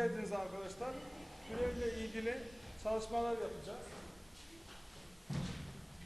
geldiniz arkadaşlar. Türevle ilgili çalışmalar yapacağız.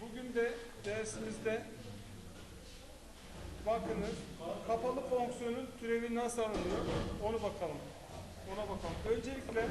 Bugün de dersimizde bakınız kapalı fonksiyonun türevi nasıl alınıyor onu bakalım. Ona bakalım. Öncelikle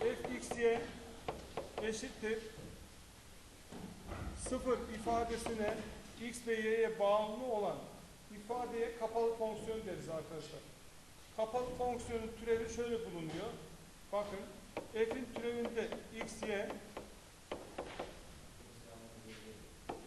fxy eşittir sıfır ifadesine x ve y'ye bağımlı olan ifadeye kapalı fonksiyon deriz arkadaşlar. Kapalı fonksiyonun türevi şöyle bulunuyor. Bakın f'in türevinde x, y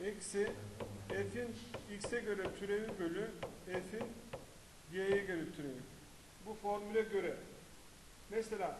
eksi f'in x'e göre türevi bölü f'in y'ye göre türevi. Bu formüle göre mesela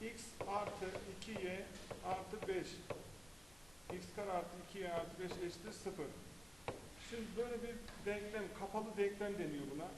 x artı 2y artı 5 x kare artı 2y artı 5 eşittir 0. Şimdi böyle bir denklem, kapalı denklem deniyor buna.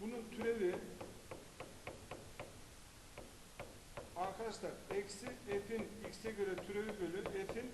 Bunun türevi arkadaşlar eksi f'in x'e göre türevi bölü f'in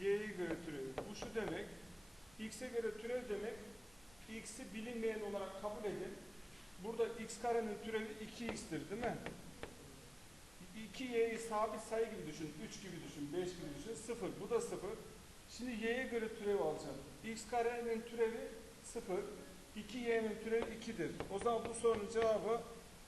y'ye göre türevi. Bu şu demek x'e göre türev demek x'i bilinmeyen olarak kabul edin. Burada x karenin türevi 2x'tir değil mi? 2y'yi sabit sayı gibi düşün, 3 gibi düşün, 5 gibi düşün, 0. Bu da 0. Şimdi y'ye göre türev alacağım. x karenin türevi 0. 2y'nin türevi 2'dir. O zaman bu sorunun cevabı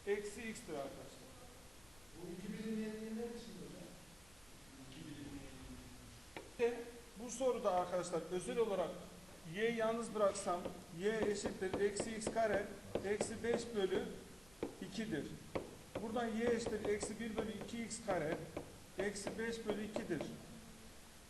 eksi x'tir arkadaşlar. Bu iki birim yerinde misin hocam? Bu soruda arkadaşlar özel olarak y yalnız bıraksam y eşittir eksi x kare eksi 5 bölü 2'dir. Buradan y eşittir eksi 1 bölü 2x kare eksi 5 bölü 2'dir.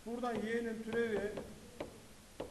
Buradan y'nin türevi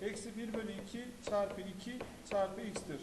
eksi 1 bölü 2 çarpı 2 çarpı x'tir.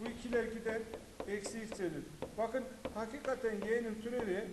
Bu ikiler gider eksi x gelir. Bakın hakikaten y'nin türevi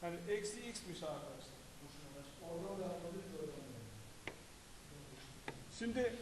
hani eksi x'miş arkadaşlar. Şimdi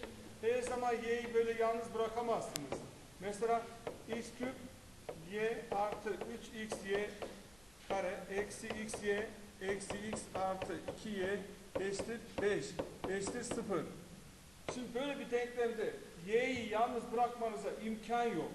her zaman y'yi böyle yalnız bırakamazsınız. Mesela x küp y artı 3xy kare eksi xy eksi x artı 2y eşittir 5 eşittir 0. Şimdi böyle bir denklemde y'yi yalnız bırakmanıza imkan yok.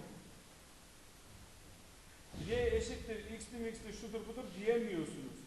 y eşittir x'li mix'li şudur budur diyemiyorsunuz.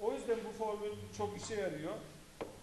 O yüzden bu formül çok işe yarıyor.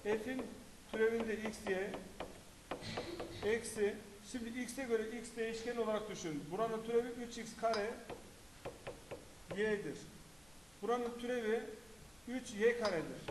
f'in türevinde x, y eksi şimdi x'e göre x değişken olarak düşün. Buranın türevi 3x kare y'dir. Buranın türevi 3y karedir.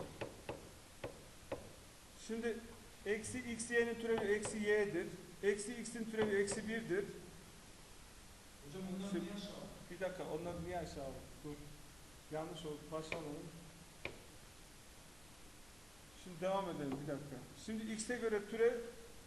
Şimdi eksi x y'nin türevi eksi y'dir. Eksi x'in türevi eksi 1'dir. Hocam bunlar Şimdi- niye aşağı? Bir dakika onları niye aşağı? Dur. Yanlış oldu. Başlamayalım. Şimdi devam edelim bir dakika. Şimdi x'e göre türev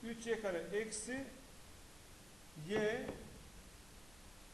3y kare eksi y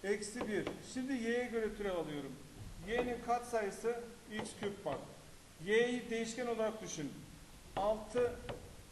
eksi 1. Şimdi y'ye göre türev alıyorum. y'nin katsayısı x küp bak. y'yi değişken olarak düşün. 6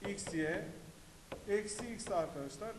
xy eksi x arkadaşlar.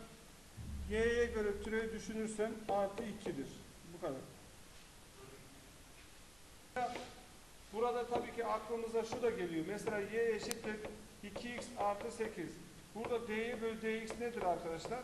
y'ye göre türev düşünürsen artı 2'dir. Bu kadar. Burada tabii ki aklımıza şu da geliyor. Mesela y eşittir 2x artı 8. Burada dy bölü dx nedir arkadaşlar?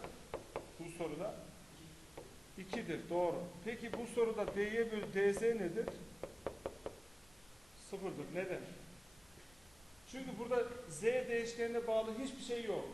Bu soruda 2'dir. Doğru. Peki bu soruda dy bölü dz nedir? Sıfırdır. Neden? Çünkü burada z değişkenine bağlı hiçbir şey yok.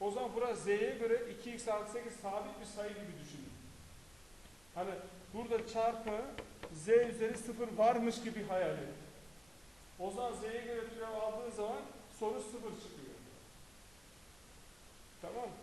O zaman burası z'ye göre 2x artı 8 sabit bir sayı gibi düşünün. Hani burada çarpı z üzeri 0 varmış gibi hayal edin. O zaman z'ye göre türev aldığın zaman soru 0 çıkıyor. Tamam mı?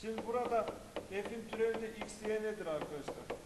Şimdi burada f'in türevinde x, y nedir arkadaşlar?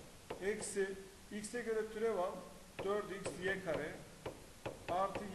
Eksi x'e göre türev al 4x y kare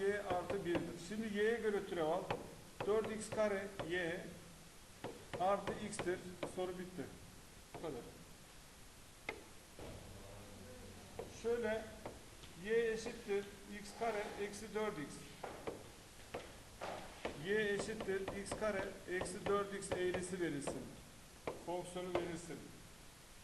y artı 1'dir. Şimdi y'ye göre türev al 4x kare y artı x'tir. Soru bitti. Bu kadar. Şöyle y eşittir x kare eksi 4x. y eşittir x kare eksi 4x eğrisi verilsin. Fonksiyonu verilsin.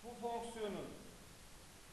Bu fonksiyonun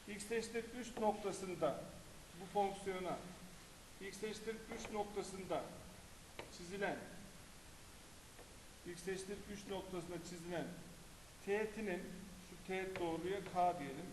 x eşittir 3 noktasında bu fonksiyona x eşittir 3 noktasında çizilen x eşittir 3 noktasında çizilen teğetinin şu teğet doğruya k diyelim.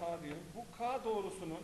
K diyelim. Bu K doğrusunun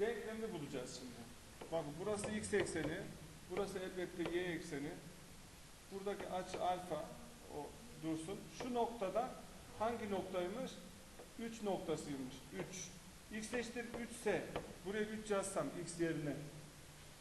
denklemini bulacağız şimdi. Bakın burası x ekseni, burası elbette y ekseni. Buradaki açı alfa o dursun. Şu noktada hangi noktaymış? 3 noktasıymış. 3. x eşittir 3 ise buraya 3 yazsam x yerine.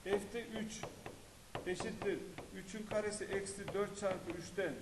F'te 3 eşittir 3'ün karesi eksi 4 çarpı 3'ten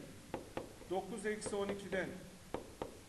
9 eksi 12'den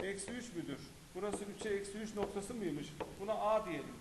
eksi 3 müdür? Burası 3'e eksi 3 noktası mıymış? Buna A diyelim.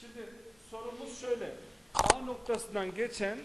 Şimdi sorumuz şöyle. A noktasından geçen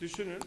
düşünün.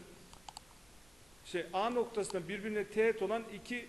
Şey A noktasında birbirine teğet olan iki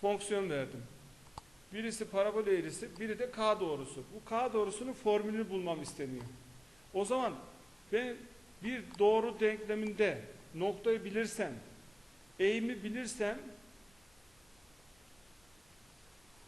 fonksiyon verdim. Birisi parabol eğrisi, biri de K doğrusu. Bu K doğrusunun formülünü bulmam isteniyor. O zaman ben bir doğru denkleminde noktayı bilirsem, eğimi bilirsem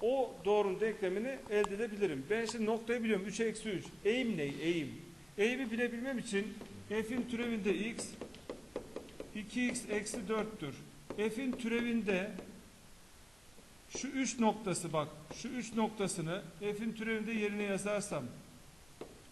o doğrunun denklemini elde edebilirim. Ben şimdi noktayı biliyorum. 3 eksi 3. Eğim ne? Eğim. Eğimi bilebilmem için f'in türevinde x 2x eksi 4'tür. F'in türevinde şu 3 noktası bak. Şu 3 noktasını f'in türevinde yerine yazarsam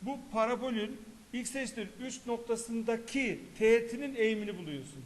bu parabolün x eşittir 3 noktasındaki teğetinin eğimini buluyorsun.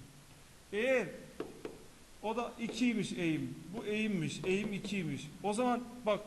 Eğer o da 2'ymiş eğim. Bu eğimmiş. Eğim 2'ymiş. O zaman bak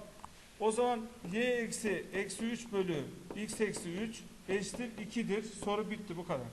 o zaman y eksi eksi 3 bölü x eksi 3 eşittir 2'dir. Soru bitti bu kadar.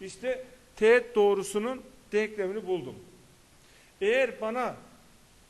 İşte teğet doğrusunun denklemini buldum. Eğer bana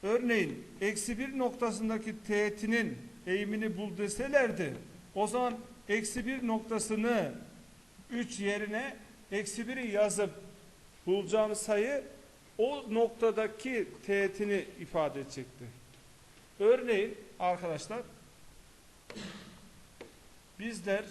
örneğin eksi 1 noktasındaki teğetinin eğimini bul deselerdi o zaman eksi 1 noktasını 3 yerine eksi 1'i yazıp bulacağım sayı o noktadaki teğetini ifade edecekti. Örneğin arkadaşlar bizler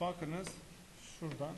bakınız şuradan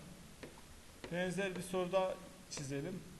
benzer bir soru daha çizelim.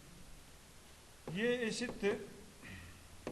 Y eşittir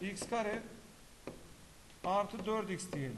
x kare artı 4x diyelim.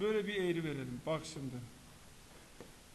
Böyle bir eğri verelim. Bak şimdi.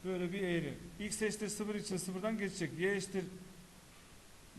Böyle bir eğri. x eşittir 0 için sıfırdan geçecek. y eşittir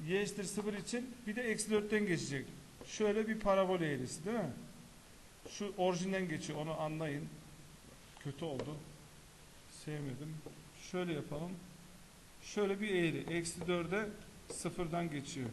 y eşittir 0 için bir de eksi 4'ten geçecek. Şöyle bir parabol eğrisi değil mi? Şu orijinden geçiyor onu anlayın. Kötü oldu. Sevmedim. Şöyle yapalım. Şöyle bir eğri. Eksi 4'e sıfırdan geçiyor.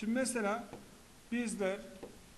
Şimdi mesela bizler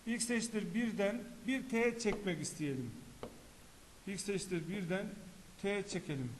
x eşittir 1'den bir teğet çekmek isteyelim. x eşittir 1'den teğet çekelim.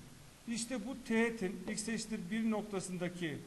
İşte bu teğetin x eşittir 1 noktasındaki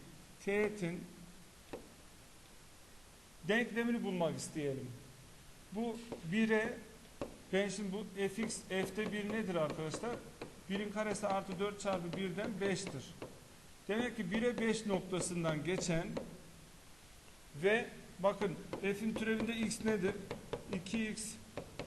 teğetin denklemini bulmak isteyelim. Bu 1'e ben şimdi bu fx f'te 1 nedir arkadaşlar? 1'in karesi artı 4 çarpı 1'den 5'tir. Demek ki 1'e 5 noktasından geçen ve bakın f'in türevinde x nedir? 2x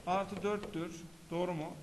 artı 4'tür. Doğru mu?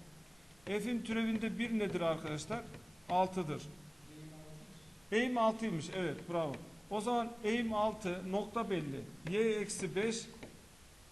F'in türevinde 1 nedir arkadaşlar? 6'dır. Eğim 6'ymış. Evet bravo. O zaman eğim 6 nokta belli. Y eksi 5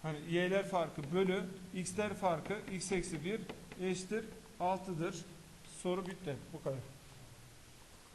hani y'ler farkı bölü x'ler farkı x eksi 1 eşittir 6'dır. Soru bitti. Bu kadar.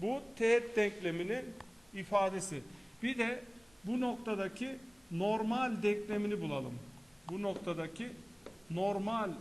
Bu teğet denkleminin ifadesi. Bir de bu noktadaki normal denklemini bulalım. Bu noktadaki normal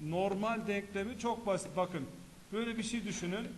normal denklemi çok basit. Bakın böyle bir şey düşünün.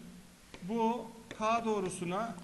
Bu k doğrusuna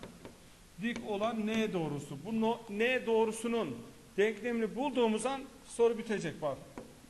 dik olan n doğrusu. Bu no, n doğrusunun denklemini bulduğumuz an soru bitecek bak.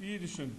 İyi düşün.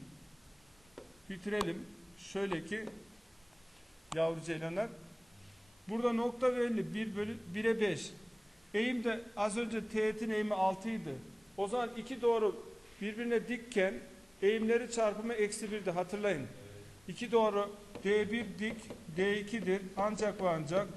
Bitirelim. Şöyle ki yavru ceylanlar burada nokta belli 1 bölü 1'e 5. Eğim de az önce teğetin eğimi 6 idi. O zaman iki doğru birbirine dikken eğimleri çarpımı eksi 1'di hatırlayın. İki doğru D1 dik D2'dir ancak ve ancak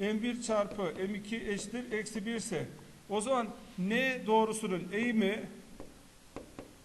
M1 çarpı M2 eşittir eksi 1 ise o zaman N doğrusunun eğimi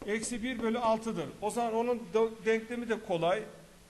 eksi 1 bölü 6'dır. O zaman onun de- denklemi de kolay.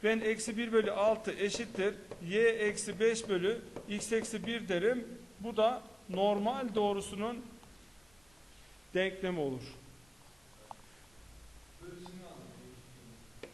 Ben eksi 1 bölü 6 eşittir Y eksi 5 bölü X eksi 1 derim. Bu da normal doğrusunun denklemi olur.